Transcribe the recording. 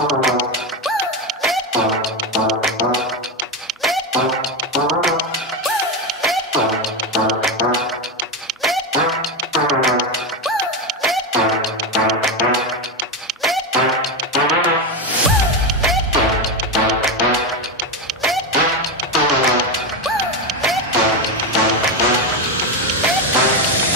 Uh,